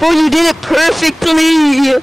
Oh, you did it perfectly!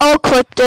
I'll clip this.